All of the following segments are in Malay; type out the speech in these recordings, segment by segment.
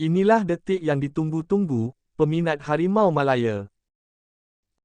Inilah detik yang ditunggu-tunggu, peminat Harimau Malaya.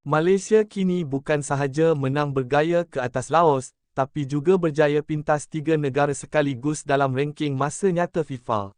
Malaysia kini bukan sahaja menang bergaya ke atas Laos, tapi juga berjaya pintas tiga negara sekaligus dalam ranking masa nyata FIFA.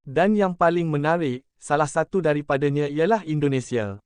Dan yang paling menarik, salah satu daripadanya ialah Indonesia.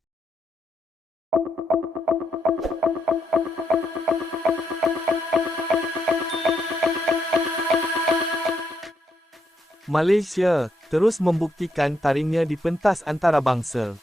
Malaysia terus membuktikan taringnya di pentas antarabangsa.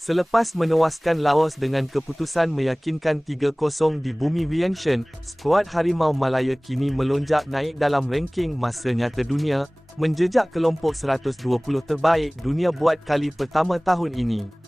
Selepas menewaskan Laos dengan keputusan meyakinkan 3-0 di Bumi Vientiane, skuad Harimau Malaya kini melonjak naik dalam ranking masa nyata dunia, menjejak kelompok 120 terbaik dunia buat kali pertama tahun ini.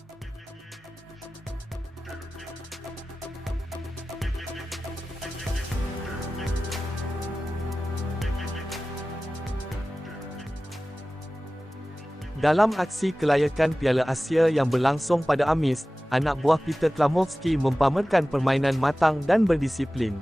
Dalam aksi kelayakan Piala Asia yang berlangsung pada Amis, anak buah Peter Klamovski mempamerkan permainan matang dan berdisiplin.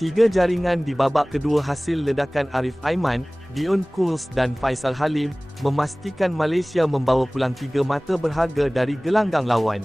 Tiga jaringan di babak kedua hasil ledakan Arif Aiman, Dion Kools dan Faisal Halim, memastikan Malaysia membawa pulang tiga mata berharga dari gelanggang lawan.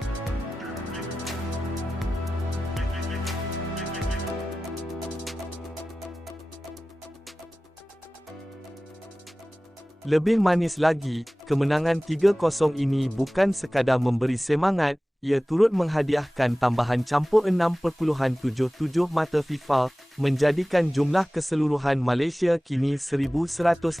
Lebih manis lagi, kemenangan 3-0 ini bukan sekadar memberi semangat, ia turut menghadiahkan tambahan campur 6.77 mata FIFA, menjadikan jumlah keseluruhan Malaysia kini 1155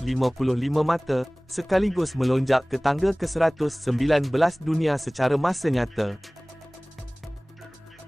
mata, sekaligus melonjak ke tangga ke-119 dunia secara masa nyata.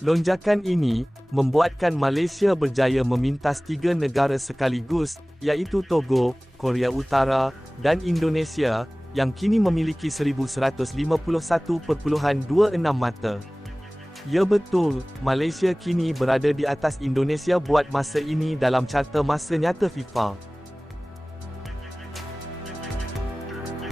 Lonjakan ini, membuatkan Malaysia berjaya memintas tiga negara sekaligus, iaitu Togo, Korea Utara, dan Indonesia, yang kini memiliki 1151.26 mata. Ya betul, Malaysia kini berada di atas Indonesia buat masa ini dalam carta masa nyata FIFA.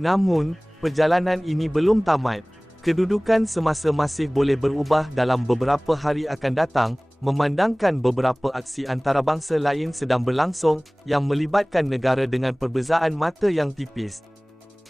Namun, perjalanan ini belum tamat. Kedudukan semasa masih boleh berubah dalam beberapa hari akan datang, memandangkan beberapa aksi antarabangsa lain sedang berlangsung, yang melibatkan negara dengan perbezaan mata yang tipis.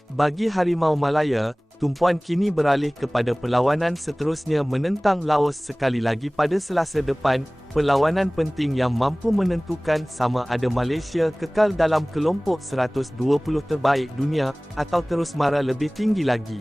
Bagi Harimau Malaya, tumpuan kini beralih kepada perlawanan seterusnya menentang Laos sekali lagi pada selasa depan, perlawanan penting yang mampu menentukan sama ada Malaysia kekal dalam kelompok 120 terbaik dunia, atau terus mara lebih tinggi lagi.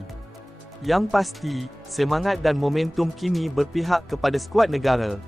Yang pasti, semangat dan momentum kini berpihak kepada skuad negara.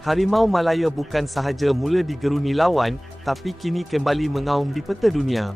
Harimau Malaya bukan sahaja mula digeruni lawan, tapi kini kembali mengaum di peta dunia.